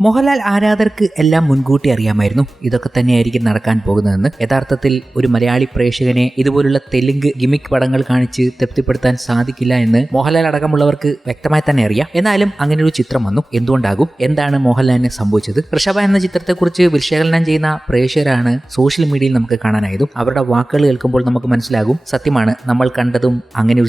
മോഹൻലാൽ ആരാധകർക്ക് എല്ലാം മുൻകൂട്ടി അറിയാമായിരുന്നു. ഇതൊക്കെ തന്നെയായിരിക്കും നടക്കാൻ പോകുന്നതെന്ന്. യഥാർത്ഥത്തിൽ ഒരു മലയാളി പ്രേക്ഷകനെ ഇതുപോലുള്ള തെലുങ്ക് ഗിമിക് പടങ്ങൾ കാണിച്ച് തൃപ്തിപ്പെടുത്താൻ സാധിക്കില്ല എന്ന് മോഹൻലാൽ അടക്കമുള്ളവർക്ക് വ്യക്തമായി തന്നെ അറിയാം. എന്നാലും അങ്ങനെ ഒരു ചിത്രം വന്നു. എന്തുകൊണ്ടാകും? എന്താണ് മോഹൻലാലിന് സംഭവിച്ചത്? ഋഷഭ എന്ന ചിത്രത്തെക്കുറിച്ച് വിശകലനം ചെയ്യുന്ന പ്രേക്ഷകരാണ് സോഷ്യൽ മീഡിയയിൽ നമുക്ക് കാണാനായതും അവരുടെ വാക്കുകൾ കേൾക്കുമ്പോൾ നമുക്ക് മനസ്സിലാകും. സത്യമാണ് നമ്മൾ കണ്ടതും അങ്ങനെ ഒരു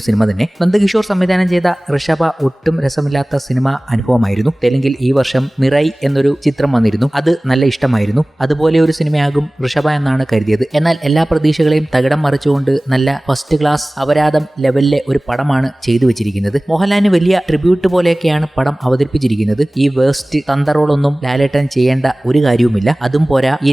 സിനിമ തന്നെ. നന്ദകിഷോർ സംവിധാനം ചെയ്ത ഋഷഭ ഒട്ടും രസമില്ലാത്ത സിനിമ അനുഭവമായിരുന്നു. തെലുങ്കിൽ ഈ വർഷം മിറൈ എന്നൊരു ചിത്രം വന്നിരുന്നു. അത് നല്ല ഇഷ്ടമായിരുന്നു. അതുപോലെ ഒരു സിനിമയാകും ഋഷഭ എന്നാണ് കരുതിയത്. എന്നാൽ എല്ലാ പ്രതീക്ഷകളെയും തകിടം മറിച്ചുകൊണ്ട് നല്ല ഫസ്റ്റ് ക്ലാസ് അപരാധം ലെവലിലെ ഒരു പടമാണ് ചെയ്തു വെച്ചിരിക്കുന്നത്. മോഹൻലാലിന് വലിയ ട്രിബ്യൂട്ട് പോലെയൊക്കെയാണ് പടം അവതരിപ്പിച്ചിരിക്കുന്നത്. ഈ വേസ്റ്റ് തന്തറോളൊന്നും ലാലേട്ടൻ ചെയ്യേണ്ട ഒരു കാര്യവുമില്ല. അതും പോരാ ഈ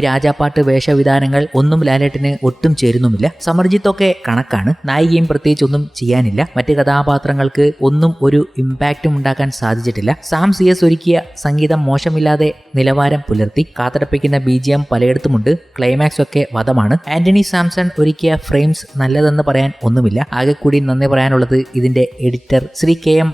രാജാപ്പാട്ട് വേഷവിധാനങ്ങൾ ഒന്നും ലാലേട്ടന് ഒട്ടും ചേരുന്നുമില്ല. സമർജിത്തൊക്കെ കണക്കാണ്. നായികയും പ്രത്യേകിച്ച് ഒന്നും ചെയ്യാനില്ല. മറ്റ് കഥാപാത്രങ്ങൾക്ക് ഒന്നും ഒരു ഇമ്പാക്റ്റും ഉണ്ടാക്കാൻ സാധിച്ചിട്ടില്ല. സാം സി എസ് ഒരുക്കിയ സംഗീതം മോശമില്ലാതെ നിലവാരം പുലർത്തി കാത്തടപ്പിക്കുന്ന ബി ജി എം പലയിടത്തുമുണ്ട്. ക്ലൈമാക്സ് ഒക്കെ വധമാണ്. ആന്റണി സാംസൺ ഒരുക്കിയ ഫ്രെയിംസ് നല്ലതെന്ന് പറയാൻ ഒന്നുമില്ല. ആകെ കൂടി നന്ദി പറയാനുള്ളത് ഇതിന്റെ എഡിറ്റർ ശ്രീ കെ എം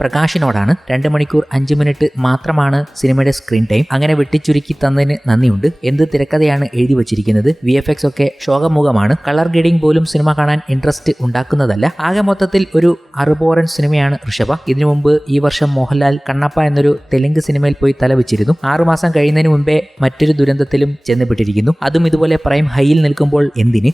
പ്രകാശിനോടാണ്. രണ്ട് മണിക്കൂർ അഞ്ച് മിനിറ്റ് മാത്രമാണ് സിനിമയുടെ സ്ക്രീൻ ടൈം അങ്ങനെ വെട്ടിച്ചുരുക്കി തന്നതിന് നന്ദിയുണ്ട്. എന്ത് തിരക്കഥയാണ് എഴുതി വച്ചിരിക്കുന്നത്? വി എഫ് എക്സ് ഒക്കെ ശോകമുഖമാണ്. കളർ ഗ്രേഡിംഗ് പോലും സിനിമ കാണാൻ ഇൻട്രസ്റ്റ് ഉണ്ടാക്കുന്നതല്ല. ആകെ മൊത്തത്തിൽ ഒരു അറുബോറൻ സിനിമയാണ് ഋഷഭ. ഇതിനു മുമ്പ് ഈ വർഷം മോഹൻലാൽ കണ്ണപ്പ എന്നൊരു തെലുങ്ക് സിനിമയിൽ പോയി തലവെച്ചിരുന്നു. ആറുമാസം കഴിയുന്നതിന് മുമ്പേ മറ്റൊരു ദുരന്തത്തിലും ചെന്നപ്പെട്ടിരിക്കുന്നു അതും ഇതുപോലെ പ്രൈം ഹൈയിൽ നിൽക്കുമ്പോൾ എന്തിന്?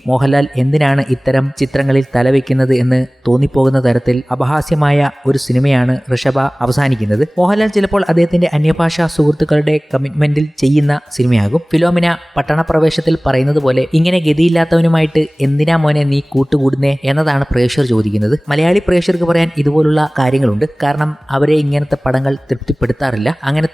മോഹൻലാൽ എന്തിനാണ് ഇത്തരം ചിത്രങ്ങളിൽ തലവെക്കുന്നത് എന്ന് തോന്നിപ്പോകുന്ന തരത്തിൽ അപഹാസ്യമായ ഒരു സിനിമയാണ് ഋഷഭ അവസാനിക്കുന്നത്. മോഹൻലാൽ ചിലപ്പോൾ അദ്ദേഹത്തിന്റെ അന്യഭാഷാ സുഹൃത്തുക്കളുടെ കമ്മിറ്റ്മെന്റിൽ ചെയ്യുന്ന സിനിമയാകും. ഫിലോമിന പട്ടണപ്രവേശത്തിൽ പറയുന്നത് പോലെ ഇങ്ങനെ ഗതിയില്ലാത്തവനുമായിട്ട് എന്തിനാ മോനെ നീ കൂട്ടുകൂടുന്നേ? എന്നതാണ് പ്രേക്ഷകർ ചോദിക്കുന്നത്. മലയാളി പ്രേക്ഷകർക്ക് പറയാൻ ഇതുപോലുള്ള കാര്യങ്ങളുണ്ട്. കാരണം അവരെ ഇങ്ങനത്തെ പടങ്ങൾ തൃപ്തിപ്പെടുത്താറില്ല. അങ്ങനെ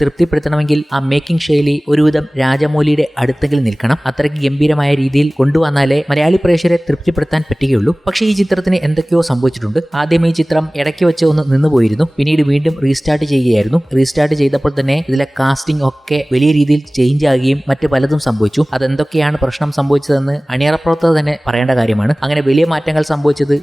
തൃപ്തിപ്പെടുത്തണമെങ്കിൽ ആ മേക്കിംഗ് ശൈലി ഒരുവിധം രാജമൗലിയുടെ അടുത്തെങ്കിലും നിൽക്കണം. അത്രയ്ക്ക് ഗംഭീരമായ രീതിയിൽ കൊണ്ടുവന്നാലേ മലയാളി പ്രേക്ഷകരെ തൃപ്തിപ്പെടുത്താൻ പറ്റുകയുള്ളൂ. പക്ഷേ ഈ ചിത്രത്തിന് എന്തൊക്കെയോ സംഭവിച്ചിട്ടുണ്ട്. ആദ്യം ഈ ചിത്രം ഇടയ്ക്ക് വെച്ച് ഒന്ന് നിന്നുപോയിരുന്നു പിന്നീട് വീണ്ടും റീസ്റ്റാർട്ട് ചെയ്യുകയായിരുന്നു. റീസ്റ്റാർട്ട് ചെയ്തപ്പോൾ തന്നെ ഇതിലെ കാസ്റ്റിംഗ് ഒക്കെ വലിയ രീതിയിൽ ചേഞ്ച് ആകുകയും മറ്റ് പലതും സംഭവിച്ചു. അതെന്തൊക്കെയാണ് പ്രശ്നം സംഭവിച്ചതെന്ന് അണിയറപ്പുറത്ത് തന്നെ പറയേണ്ട കാര്യമാണ്. അങ്ങനെ വലിയ മാറ്റങ്ങൾ സംഭവിച്ചത്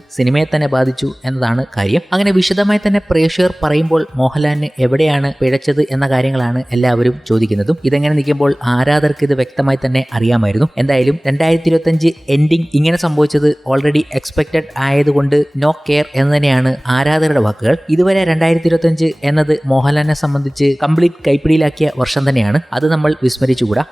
സിനിമയെ തന്നെ ബാധിച്ചു എന്നതാണ് കാര്യം. അങ്ങനെ വിശദമായി തന്നെ പ്രേക്ഷകർ പറയുമ്പോൾ മോഹൻലാലിന് എവിടെയാണ് പിഴച്ചത് എന്ന കാര്യങ്ങളാണ് എല്ലാവരും ചോദിക്കുന്നതും ഇതെങ്ങനെ നിൽക്കുമ്പോൾ ആരാധകർക്ക് ഇത് വ്യക്തമായി തന്നെ അറിയാമായിരുന്നു. എന്തായാലും രണ്ടായിരത്തി ഇരുപത്തഞ്ച് എൻഡിങ് ഇങ്ങനെ സംഭവിച്ചത് ഓൾറെഡി എക്സ്പെക്റ്റഡ് ആയതുകൊണ്ട് നോ കെയർ എന്ന് തന്നെയാണ് ആരാധകരുടെ വാക്കുകൾ. ഇതുവരെ രണ്ടായിരത്തി ഇരുപത്തഞ്ച് എന്നത് മോഹൻലാലിനെ സംബന്ധിച്ച് കംപ്ലീറ്റ് കൈപ്പിടിയിലാക്കിയ വർഷം തന്നെയാണ്. അത് നമ്മൾ വിസ്മരിച്ചുകൂടാ.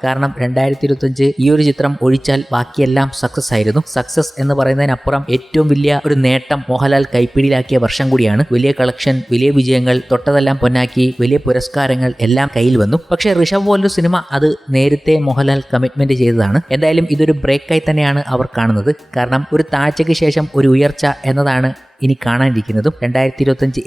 കാരണം രണ്ടായിരത്തി ഇരുപത്തഞ്ച് ഈ ഒരു ചിത്രം ഒഴിച്ചാൽ ബാക്കിയെല്ലാം സക്സസ് ആയിരുന്നു. സക്സസ് എന്ന് പറയുന്നതിനപ്പുറം ഏറ്റവും വലിയ ഒരു നേട്ടം മോഹൻലാൽ കൈപ്പിടിയിലാക്കിയ വർഷം കൂടിയാണ്. വലിയ കളക്ഷൻ വലിയ വിജയങ്ങൾ തൊട്ടതെല്ലാം പൊന്നാക്കി വലിയ പുരസ്കാരങ്ങൾ എല്ലാം കയ്യിൽ വന്നു. പക്ഷേ ഋഷഭ് പോലൊരു സിനിമ അത് നേരത്തെ മോഹൻലാൽ കമ്മിറ്റ്മെന്റ് ചെയ്തതാണ്. എന്തായാലും ഇതൊരു ബ്രേക്കായി തന്നെയാണ് അവർ കാണുന്നത്. കാരണം ഒരു താഴ്ചയ്ക്ക് ശേഷം ഒരു ഉയർച്ച എന്നതാണ് ഇനി കാണാനിരിക്കുന്നതും. രണ്ടായിരത്തി ഇരുപത്തഞ്ച്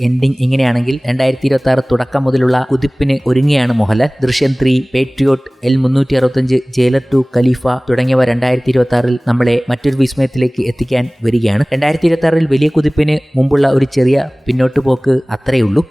എൻഡിങ് ഇങ്ങനെയാണെങ്കിൽ രണ്ടായിരത്തി ഇരുപത്തി ആറ് തുടക്കം മുതലുള്ള കുതിപ്പിന് ഒരുങ്ങിയാണ് മോഹൻലാൽ. ദൃശ്യം ത്രീ പേട്രിയോട്ട് എൽ മുന്നൂറ്റി അറുപത്തഞ്ച് ജയിലർ ടു ഖലീഫ തുടങ്ങിയവ രണ്ടായിരത്തി ഇരുപത്തി ആറിൽ നമ്മളെ മറ്റൊരു വിസ്മയത്തിലേക്ക് എത്തിക്കാൻ വരികയാണ്. രണ്ടായിരത്തി ഇരുപത്തി ആറിൽ വലിയ കുതിപ്പിന് മുമ്പുള്ള ഒരു ചെറിയ പിന്നോട്ട് പോക്ക് അത്രയേ ഉള്ളൂ.